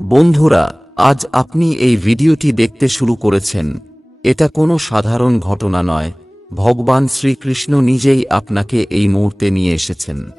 বন্ধুরা, আজ আপনি এই ভিডিওটি দেখতে শুরু করেছেন। এটা কোনো সাধারণ ঘটনা নয়। ভগবান শ্রীকৃষ্ণ নিজেই আপনাকে এই মুহূর্তে নিয়ে এসেছেন।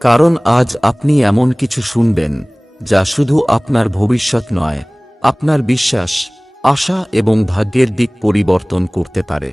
কারণ আজ আপনি এমন কিছু শুনবেন, যা শুধু আপনার ভবিষ্যৎ নয়, আপনার বিশ্বাস, আশা এবং ভাগ্যের দিক পরিবর্তন করতে পারে।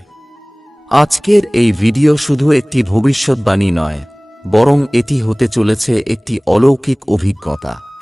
আজকের এই ভিডিও শুধু একটি ভবিষ্যৎবাণী নয়, বরং এটি হতে চলেছে একটি অলৌকিক অভিজ্ঞতা।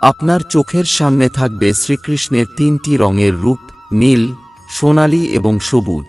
আপনার চোখের সামনে থাকবে শ্রীকৃষ্ণের তিনটি রঙের রূপ, নীল, সোনালী এবং সবুজ।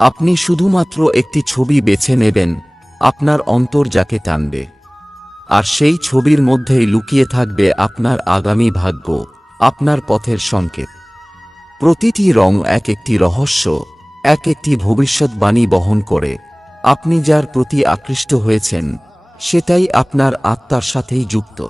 আপনি শুধুমাত্র একটি ছবি বেছে নেবেন, আপনার অন্তর যাকে টানবে। আর সেই ছবির মধ্যেই লুকিয়ে থাকবে আপনার আগামী ভাগ্য, আপনার পথের সংকেত। প্রতিটি রং এক একটি রহস্য, এক একটি ভবিষ্যৎবাণী বহন করে। আপনি যার প্রতি আকৃষ্ট হয়েছেন, সেটাই আপনার আত্মার সাথেই যুক্ত।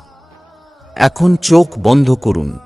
এখন চোখ বন্ধ করুন।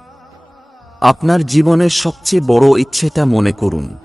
আপনার জীবনের সবচেয়ে বড় ইচ্ছেটা মনে করুন।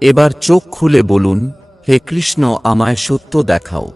এবার চোখ খুলে বলুন, হে কৃষ্ণ, আমায় সত্য দেখাও।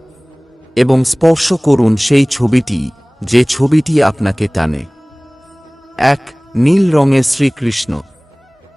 এবং স্পর্শ করুন সেই ছবিটি, যে ছবিটি আপনাকে টানে। এক, নীল রঙের শ্রীকৃষ্ণ।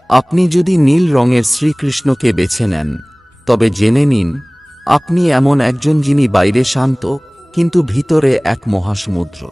আপনি যদি নীল রঙের শ্রীকৃষ্ণকে বেছে নেন, তবে জেনে নিন, আপনি এমন একজন যিনি বাইরে শান্ত, কিন্তু ভিতরে এক মহাসমুদ্র।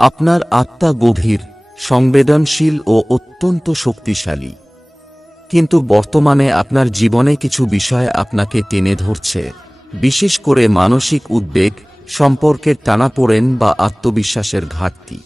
আপনার আত্মা গভীর, সংবেদনশীল ও অত্যন্ত শক্তিশালী। কিন্তু বর্তমানে আপনার জীবনে কিছু বিষয় আপনাকে টেনে ধরছে, বিশেষ করে মানসিক উদ্বেগ, সম্পর্কের টানাপোড়েন বা আত্মবিশ্বাসের ঘাটতি।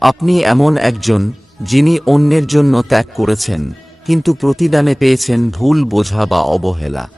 আপনি এমন একজন, যিনি অন্যের জন্য ত্যাগ করেছেন, কিন্তু প্রতিদানে পেয়েছেন ভুল বোঝা বা অবহেলা।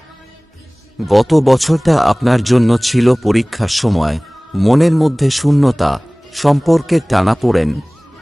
গত বছরটা আপনার জন্য ছিল পরীক্ষার সময়, মনের মধ্যে শূন্যতা সম্পর্কের টানাপোড়েন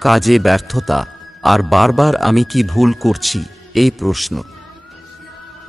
কাজে ব্যর্থতা, আর বারবার আমি কি ভুল করছি, এই প্রশ্ন।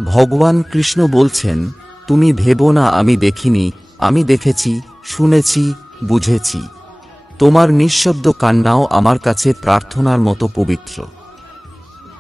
ভগবান কৃষ্ণ বলছেন, তুমি ভেবো না, আমি দেখিনি, আমি দেখেছি, শুনেছি, বুঝেছি। তোমার নিঃশব্দ কান্নাও আমার কাছে প্রার্থনার মতো পবিত্র।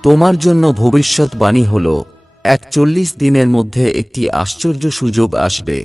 তোমার জন্য ভবিষ্যৎবাণী হল, একচল্লিশ দিনের মধ্যে একটি আশ্চর্য সুযোগ আসবে,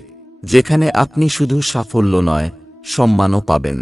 যেখানে আপনি শুধু সাফল্য নয়, সম্মানও পাবেন।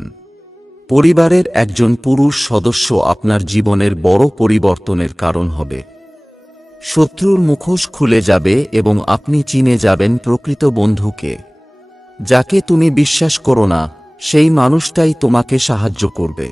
পরিবারের একজন পুরুষ সদস্য আপনার জীবনের বড় পরিবর্তনের কারণ হবে। শত্রুর মুখোশ খুলে যাবে এবং আপনি চিনে যাবেন প্রকৃত বন্ধুকে। যাকে তুমি বিশ্বাস করো না, সেই মানুষটাই তোমাকে সাহায্য করবে।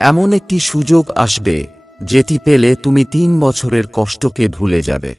এমন একটি সুযোগ আসবে, যেটি পেলে তুমি তিন বছরের কষ্টকে ভুলে যাবে।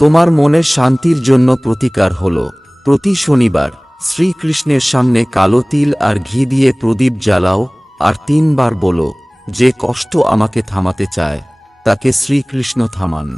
তোমার মনের শান্তির জন্য প্রতিকার হল, প্রতি শনিবার। শ্রীকৃষ্ণের সামনে কালো তিল আর ঘি দিয়ে প্রদীপ জ্বালাও, আর তিনবার বলো, যে কষ্ট আমাকে থামাতে চায়, তাকে শ্রীকৃষ্ণ থামান।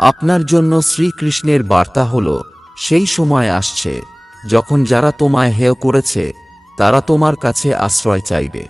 আপনার জন্য শ্রীকৃষ্ণের বার্তা হল, সেই সময় আসছে, যখন যারা তোমায় হেয় করেছে, তারা তোমার কাছে আশ্রয় চাইবে।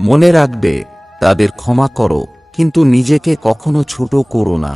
মনে রাখবে, তাদের ক্ষমা করো, কিন্তু নিজেকে কখনো ছোট করো না।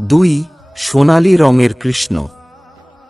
দুই, সোনালী রঙের কৃষ্ণ।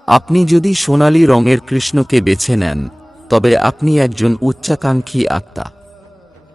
আপনি যদি সোনালী রঙের কৃষ্ণকে বেছে নেন, তবে আপনি একজন উচ্চাকাঙ্ক্ষী আত্মা।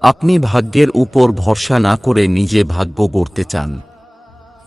আপনি ভাগ্যের উপর ভরসা না করে নিজে ভাগ্য গড়তে চান।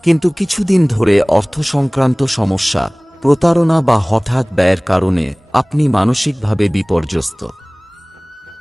কিন্তু কিছুদিন ধরে অর্থ সংক্রান্ত সমস্যা, প্রতারণা বা হঠাৎ ব্যয়ের কারণে আপনি মানসিকভাবে বিপর্যস্ত।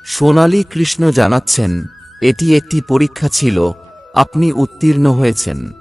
সোনালী কৃষ্ণ জানাচ্ছেন, এটি একটি পরীক্ষা ছিল, আপনি উত্তীর্ণ হয়েছেন।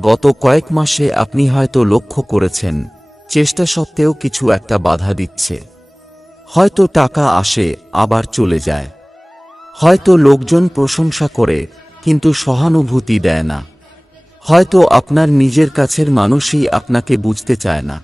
গত কয়েক মাসে আপনি হয়তো লক্ষ্য করেছেন চেষ্টা সত্ত্বেও কিছু একটা বাধা দিচ্ছে। হয়তো টাকা আসে, আবার চলে যায়। হয়তো লোকজন প্রশংসা করে, কিন্তু সহানুভূতি দেয় না। হয়তো আপনার নিজের কাছের মানুষই আপনাকে বুঝতে চায় না।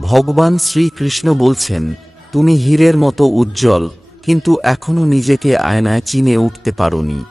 ভগবান শ্রীকৃষ্ণ বলছেন, তুমি হীরের মতো উজ্জ্বল, কিন্তু এখনও নিজেকে আয়নায় চিনে উঠতে পারোনি।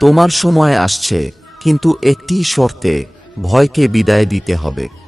তোমার সময় আসছে, কিন্তু একটি শর্তে ভয়কে বিদায় দিতে হবে।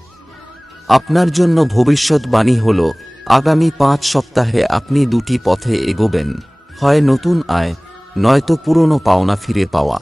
আপনার জন্য ভবিষ্যৎবাণী হল, আগামী পাঁচ সপ্তাহে আপনি দুটি পথে এগোবেন। হয় নতুন আয়, নয়তো পুরনো পাওনা ফিরে পাওয়া।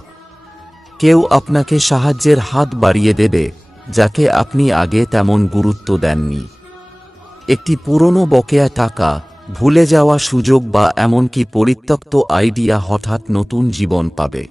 কেউ আপনাকে সাহায্যের হাত বাড়িয়ে দেবে, যাকে আপনি আগে তেমন গুরুত্ব দেননি। একটি পুরনো বকেয়া টাকা, ভুলে যাওয়া সুযোগ বা এমনকি পরিত্যক্ত আইডিয়া হঠাৎ নতুন জীবন পাবে।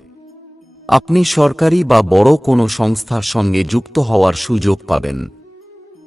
আপনি সরকারি বা বড় কোনো সংস্থার সঙ্গে যুক্ত হওয়ার সুযোগ পাবেন।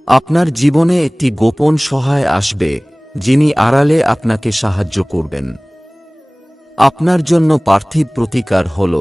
আপনার জীবনে একটি গোপন সহায় আসবে, যিনি আড়ালে আপনাকে সাহায্য করবেন। আপনার জন্য পার্থিব প্রতিকার হল,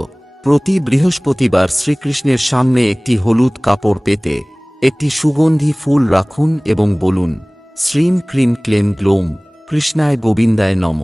প্রতি বৃহস্পতিবার শ্রীকৃষ্ণের সামনে একটি হলুদ কাপড় পেতে, একটি সুগন্ধি ফুল রাখুন এবং বলুন, শ্রীম ক্রিম ক্লেম গ্লোম, কৃষ্ণায় গোবিন্দায় নম।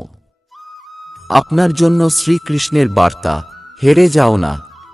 আপনার জন্য শ্রীকৃষ্ণের বার্তা, হেরে যাও না,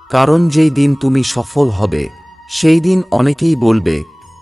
কারণ যেই দিন তুমি সফল হবে, সেই দিন অনেকেই বলবে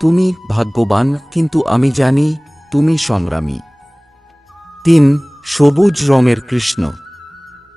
তুমি ভাগ্যবান, কিন্তু আমি জানি তুমি সংগ্রামী। তিন, সবুজ রঙের কৃষ্ণ।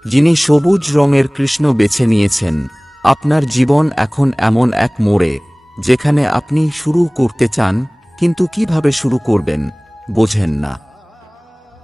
যিনি সবুজ রঙের কৃষ্ণ বেছে নিয়েছেন, আপনার জীবন এখন এমন এক মোড়ে, যেখানে আপনি শুরু করতে চান, কিন্তু কীভাবে শুরু করবেন, বোঝেন না।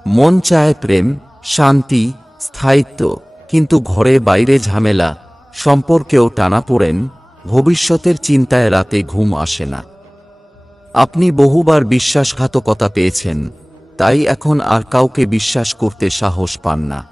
মন চায় প্রেম, শান্তি, স্থায়িত্ব, কিন্তু ঘরে বাইরে ঝামেলা, সম্পর্কেও টানা পড়েন, ভবিষ্যতের চিন্তায় রাতে ঘুম আসে না। আপনি বহুবার বিশ্বাসঘাতকতা পেয়েছেন, তাই এখন আর কাউকে বিশ্বাস করতে সাহস পান না।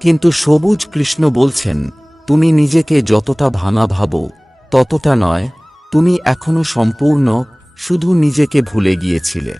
কিন্তু সবুজ কৃষ্ণ বলছেন, তুমি নিজেকে যতটা ভাঙা ভাবো, ততটা নয়, তুমি এখনও সম্পূর্ণ, শুধু নিজেকে ভুলে গিয়েছিলে।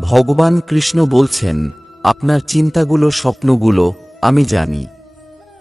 ভগবান কৃষ্ণ বলছেন, আপনার চিন্তাগুলো, স্বপ্নগুলো, আমি জানি।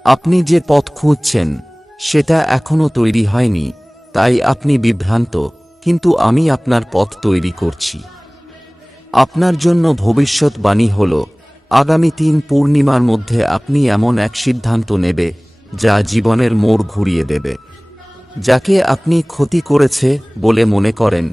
আপনি যে পথ খুঁজছেন, সেটা এখনও তৈরি হয়নি, তাই আপনি বিভ্রান্ত। কিন্তু আমি আপনার পথ তৈরি করছি। আপনার জন্য ভবিষ্যৎবাণী হল, আগামী তিন পূর্ণিমার মধ্যে আপনি এমন এক সিদ্ধান্ত নেবে, যা জীবনের মোড় ঘুরিয়ে দেবে। যাকে আপনি ক্ষতি করেছে বলে মনে করেন,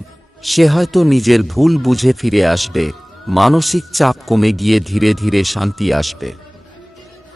সে হয়তো নিজের ভুল বুঝে ফিরে আসবে, মানসিক চাপ কমে গিয়ে ধীরে ধীরে শান্তি আসবে।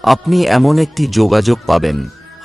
আপনি এমন একটি যোগাযোগ পাবেন,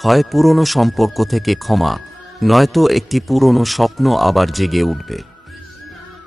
হয় পুরনো সম্পর্ক থেকে ক্ষমা নয়তো একটি পুরনো স্বপ্ন আবার জেগে উঠবে।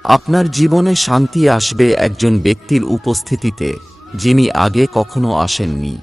আপনার জীবনে শান্তি আসবে একজন ব্যক্তির উপস্থিতিতে, যিনি আগে কখনো আসেননি।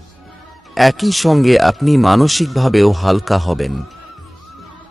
একই সঙ্গে আপনি মানসিকভাবেও হালকা হবেন।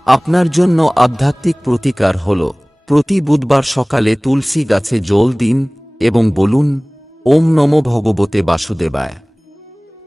আপনার জন্য আধ্যাত্মিক প্রতিকার হল, প্রতি বুধবার সকালে তুলসী গাছে জল দিন এবং বলুন, ওম নম ভগবতে বাসুদেবায়।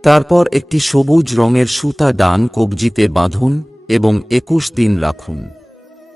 তারপর একটি সবুজ রঙের সুতা ডান কবজিতে বাঁধুন এবং একুশ দিন রাখুন।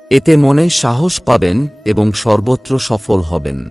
এতে মনে সাহস পাবেন এবং সর্বত্র সফল হবেন।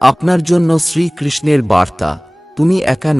আপনার জন্য শ্রীকৃষ্ণের বার্তা, তুমি একা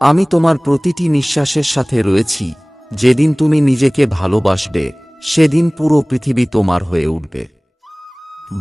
আমি তোমার প্রতিটি নিঃশ্বাসের সাথে রয়েছি। যেদিন তুমি নিজেকে ভালোবাসবে, সেদিন পুরো পৃথিবী তোমার হয়ে উঠবে।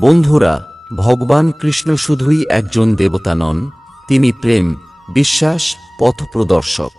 বন্ধুরা, ভগবান কৃষ্ণ শুধুই একজন দেবতা নন, তিনি প্রেম, বিশ্বাস, পথপ্রদর্শক।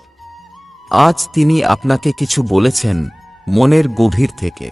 আজ তিনি আপনাকে কিছু বলেছেন মনের গভীর থেকে।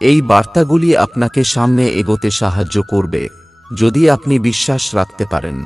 এই বার্তাগুলি আপনাকে সামনে এগোতে সাহায্য করবে, যদি আপনি বিশ্বাস রাখতে পারেন।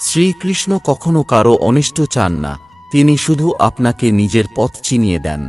শ্রীকৃষ্ণ কখনো কারও অনিষ্ট চান না, তিনি শুধু আপনাকে নিজের পথ চিনিয়ে দেন।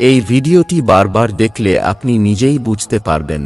এই ভিডিওটি বারবার দেখলে আপনি নিজেই বুঝতে পারবেন।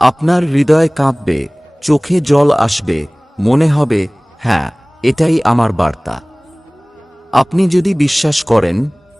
আপনার হৃদয় কাঁপবে, চোখে জল আসবে, মনে হবে হ্যাঁ এটাই আমার বার্তা। আপনি যদি বিশ্বাস করেন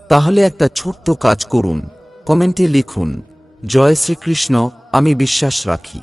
তাহলে একটা ছোট্ট কাজ করুন। কমেন্টে লিখুন, জয় শ্রীকৃষ্ণ, আমি বিশ্বাস রাখি।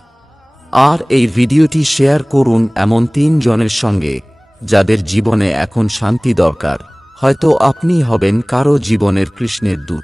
আর এই ভিডিওটি শেয়ার করুন এমন তিন জনের সঙ্গে, যাদের জীবনে এখন শান্তি দরকার। হয়তো আপনি হবেন কারও জীবনের কৃষ্ণের দূত।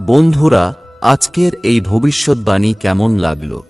বন্ধুরা, আজকের এই ভবিষ্যৎবাণী কেমন লাগল?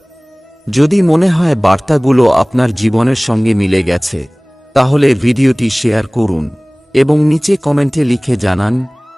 যদি মনে হয় বার্তাগুলো আপনার জীবনের সঙ্গে মিলে গেছে, তাহলে ভিডিওটি শেয়ার করুন। এবং নিচে কমেন্টে লিখে জানান,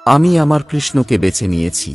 আমি আমার কৃষ্ণকে বেছে নিয়েছি।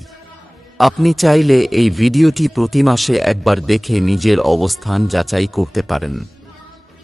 আপনি চাইলে এই ভিডিওটি প্রতি মাসে একবার দেখে নিজের অবস্থান যাচাই করতে পারেন।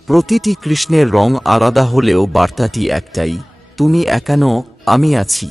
প্রতিটি কৃষ্ণের রং আলাদা হলেও বার্তাটি একটাই, তুমি একানো, আমি আছি।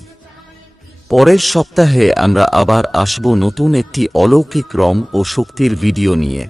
পরের সপ্তাহে আমরা আবার আসব নতুন একটি অলৌকিক রং ও শক্তির ভিডিও নিয়ে।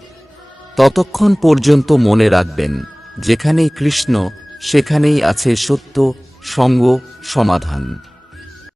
ততক্ষণ পর্যন্ত মনে রাখবেন, যেখানেই কৃষ্ণ, সেখানেই আছে সত্য সঙ্গ সমাধান।